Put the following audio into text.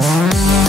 Bye.